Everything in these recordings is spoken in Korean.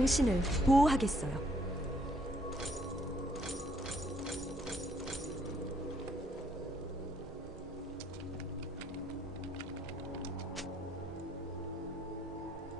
당신을 보호하겠어요.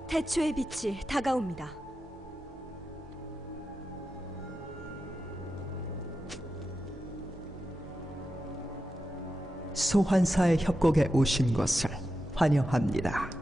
태초의 빛이 다가옵니다. 소환사의 협곡에 오신 것을 환영합니다.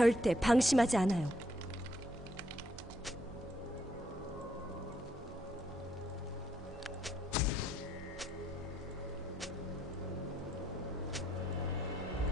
절대 방심하지 않아요.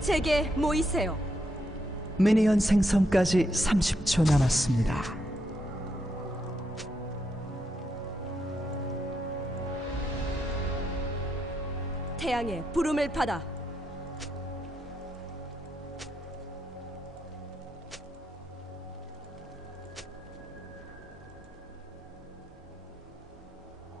제게 모이세요. 미니언 생성까지 30초 남았습니다. 태양의 부름을 받아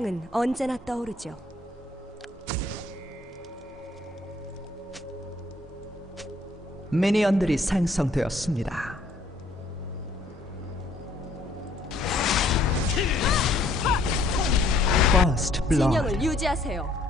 태양은 언제나 떠오르죠. 미니언들이 생성되었습니다. First Blood 진영을 유지하세요.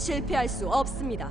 실패할 수 없습니다.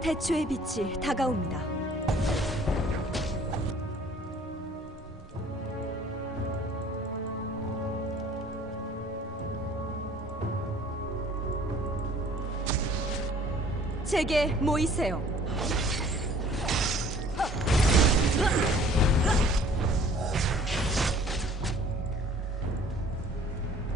태초의 빛이 다가옵니다. 제게 모이세요.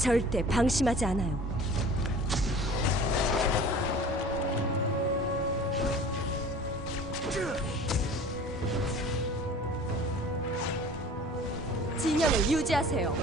절대 방심하지 않아요. 진영을 유지하세요.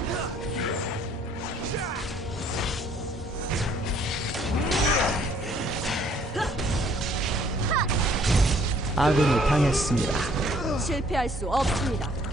아군이 당했습니다. 실패할 수 없습니다.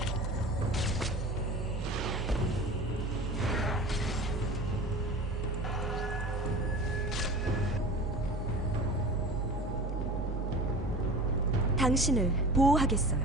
당신을 보호하겠어요.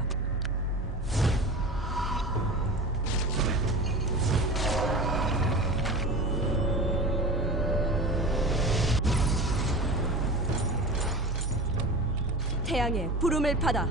태양의 부름을 받아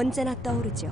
언제나 떠오르죠.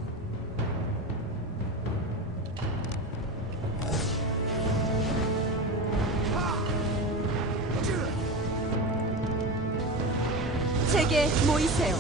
제게 모이세요.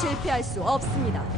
실패할 수 없습니다.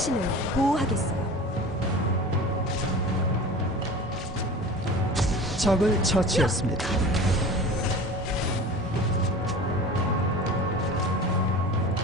당신을 보호하겠어요. 적을 처치했습니다.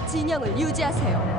진영을 유지하세요.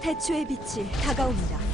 태초의 빛이 다가옵니다.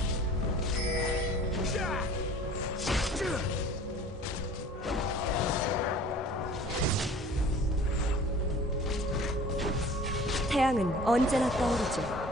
언제나 떠오르죠.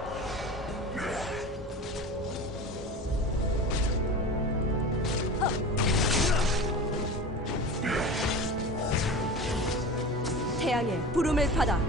태양의 부름을 받아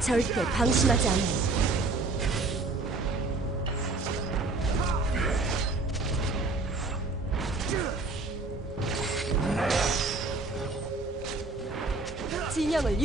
절대 방심하지 않아요.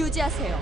유지하세요.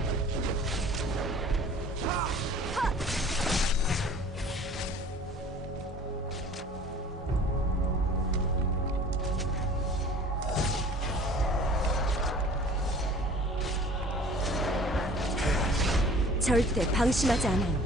절대 방심하지 않아요.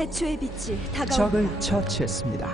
태초의 빛이 다가온다. 적을 처치했습니다.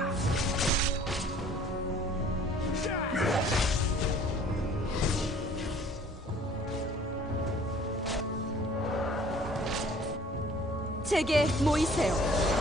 제게 모이세요.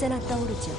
언제나 떠오르죠.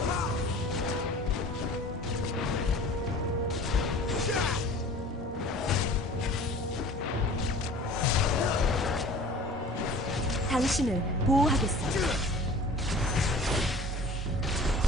당신을 보호하겠어요.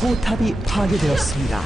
포탑이 파괴되었습니다.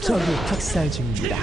적이 학살 중입니다.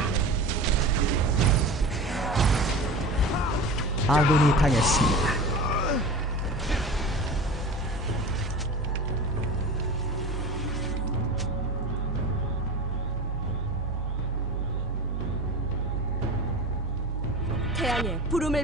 아군이 당했습니다.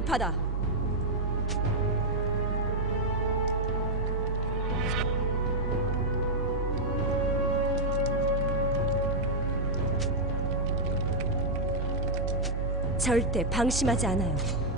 받아 절대 방심하지 않아요.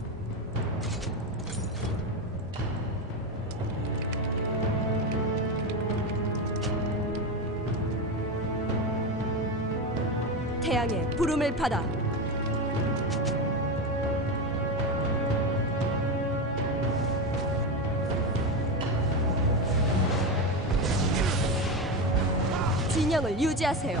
유지하세요.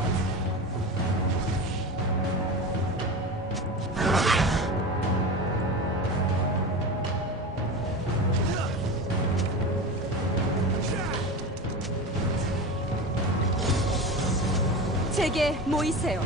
제게 모이세요.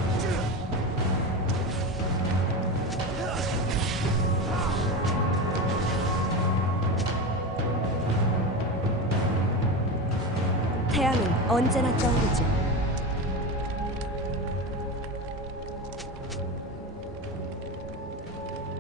태양은 언제나 떠오르죠.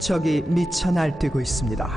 적이 미쳐 날뛰고 있습니다.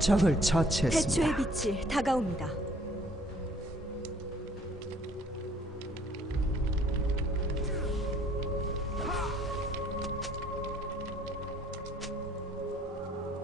적을 처치했습니다. 태초의 빛이 다가옵니다.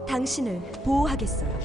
당신을 보호하겠어요.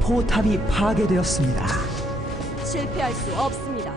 포탑이 파괴되었습니다. 실패할 수 없습니다.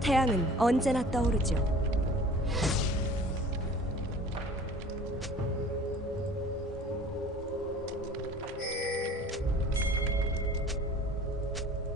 태양은 언제나 떠오르죠.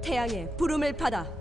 태양의 부름을 받아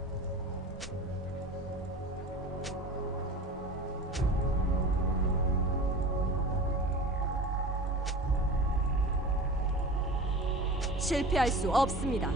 실패할 수 없습니다.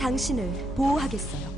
당신을 보호하겠어요.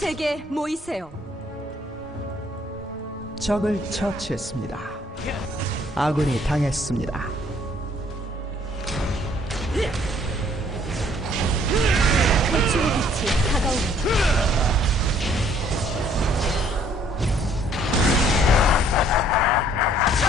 제게 모이세요. 적을 처치했습니다. 아군이 당했습니다.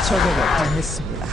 적에게 당했습니다.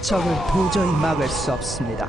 적을 도저히 막을 수 없습니다.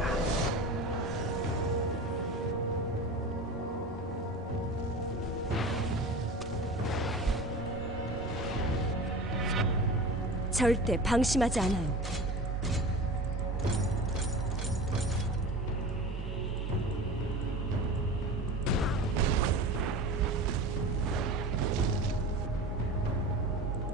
절대 방심하지 않아요.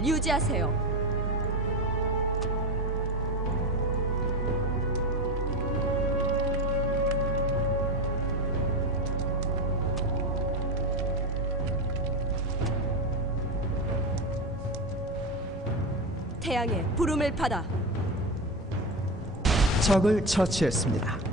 진영을 유지하세요. 태양의 부름을 받아 적을 처치했습니다.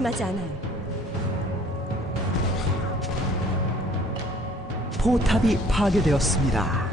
절대 방심하지 않아요. 포탑이 파괴되었습니다.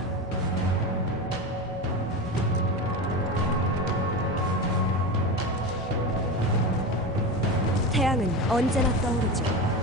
태양은 언제나 떠오르죠.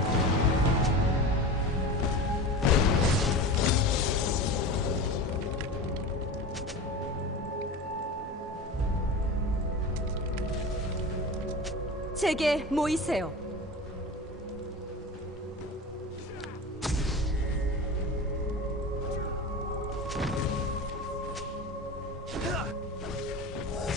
제게 모이세요.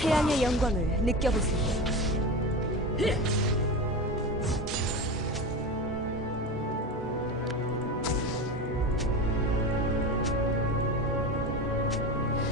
태양의 영광을 느껴보세요.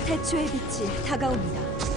태초의 빛이 다가옵니다.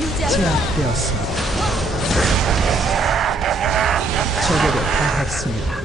유지하세요. 제압되었습니다. 적에게 당했습니다.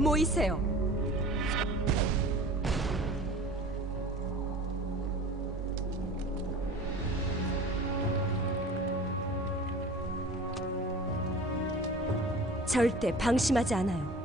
모이세요. 절대 방심하지 않아요.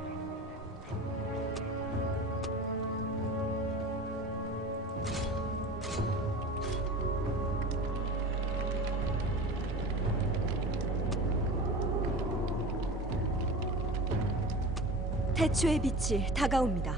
태초의 빛이 다가옵니다.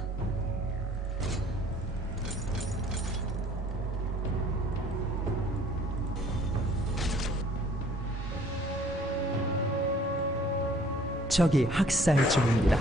적이 학살 중입니다.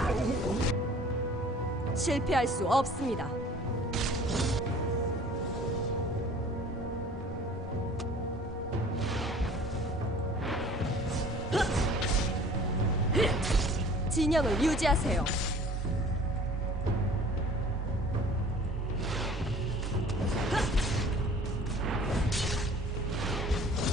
실패할 수 없습니다. 진영을 유지하세요.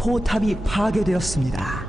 포탑이 파괴되었습니다.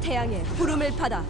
태양의 부름을 받아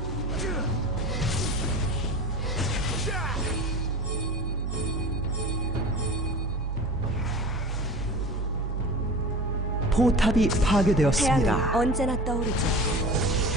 포탑이 태양은 파괴되었습니다. 언제나 떠오르죠.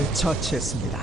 적을 처치했습니다.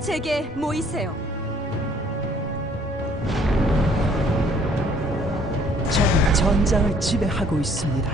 제게 모이세요. 적은 전장을 지배하고 있습니다.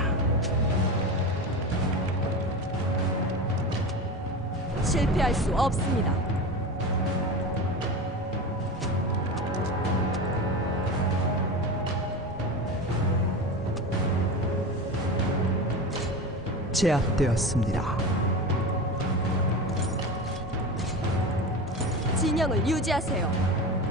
실패할 수 없습니다. 제압되었습니다. 진영을 유지하세요.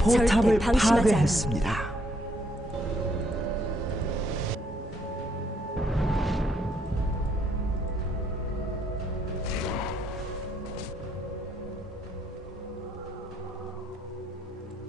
포탑을. 파괴했습니다.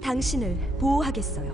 당신을 보호하겠어요.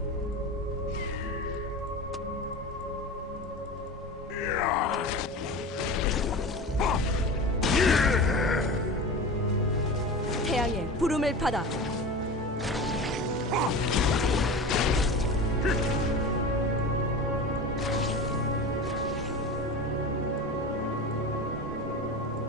태양의 부름을 받아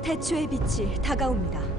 태초의 빛이 다가옵니다.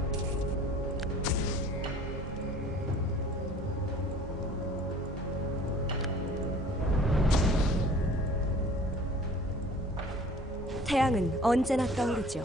언제나 떠오르죠.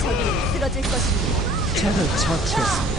적이 쓰러질 것입니다. 적을 처치했습니다.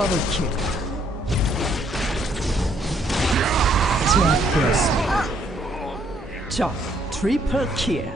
더블킬. 제압되었습니다. 적 트리플 킬.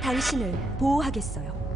당신을 보호하겠어요.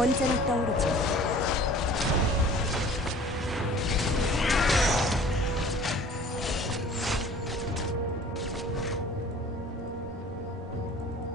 언제나 떠오르죠.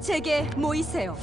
제게 모이세요.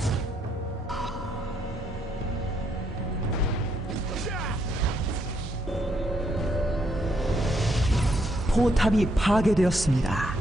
포탑이 파괴되었습니다.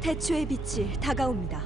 태초의 빛이 다가옵니다.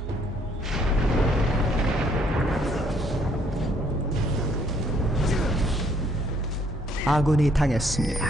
아군이 당했습니다.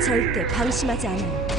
절대 방심하지 않아요.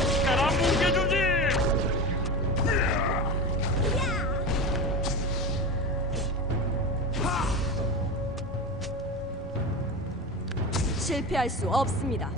실패할 수 없습니다.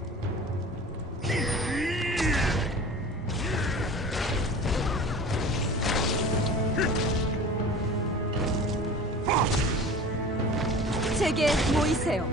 제게 모이세요.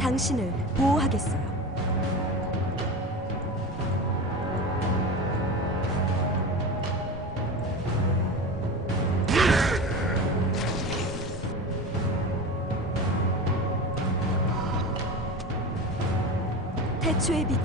당신을 보호하겠어요.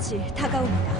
빛이 다가옵니다.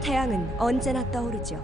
태양은 언제나 떠오르죠.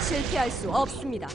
실패할 수 없습니다.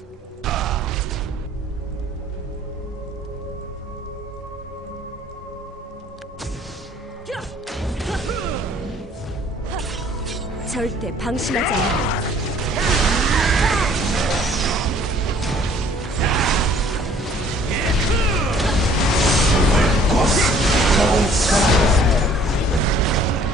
절대 방심하지.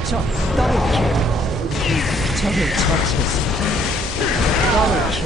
적 더블킬. 적을 처치했습니다. 더블킬.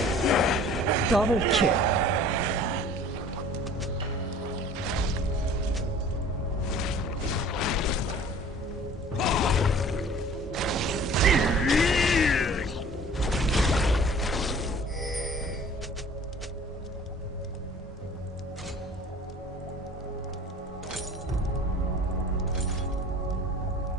더블킬.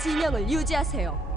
진영을 유지하세요.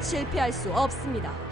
실패할 수 없습니다.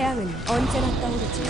태양은 언제나 떠오르지.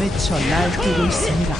미쳐 날뛰고 있습니다.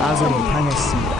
아군이 정 당했습니다.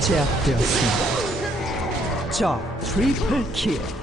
제압되었습니다. 적 triple kill.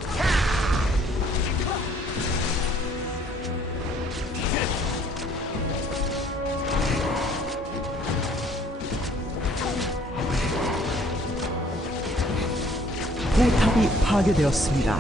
파괴되었습니다.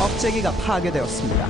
업체기가 파괴되었습니다.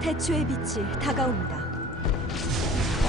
태초의 빛이 다가옵니다.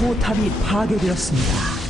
포탑이 파괴되었습니다.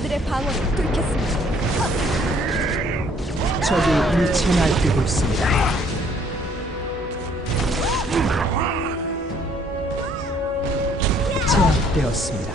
저들의 방어를 뚫겠습니다. 적이 미쳐 날뛰고 있습니다. 제압되었습니다.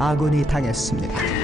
아군이 당했습니다.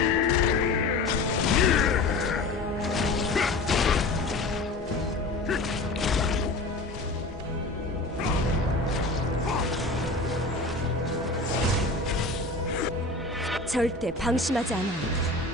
절대 방심하지 않아요.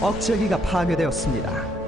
억제기가 파괴되었습니다.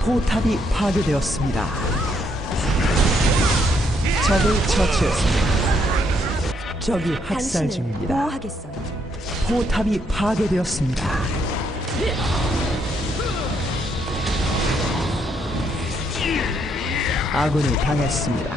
포탑이 파괴되었습니다. 적을 처치했습니다. 적이 학살 중입니다. 보호하겠어요. 포탑이 파괴되었습니다. 아군이 당했습니다.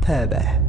패배.